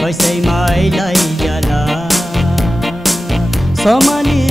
Hoy say mai lai jala Somani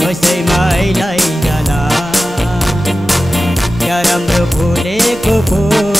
कसैमा आइलाई जाला। क्या राम्रो फुलेको फुल।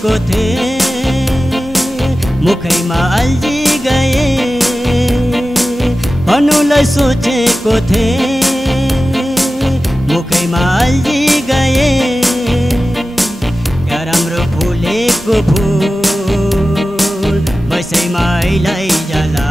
सोचेको थिएँ मुखैमा अल्झी गए। भन्नुलाई सोचेको थिएँ मुखैमा अल्झी गए। क्या राम्रो फुलेको फुल वैसैमा आइलाई जाला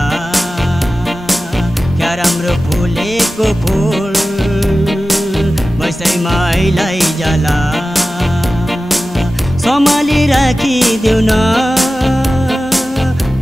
क्या राम्रो फुलेको फुल वैसैमा आइलाई जाला सम्हाली राखिदेऊ न।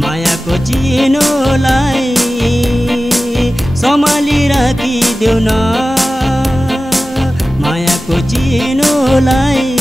मायाको चिनोलाई सम्हाली राखिदेऊ न। मायाको चिनोलाई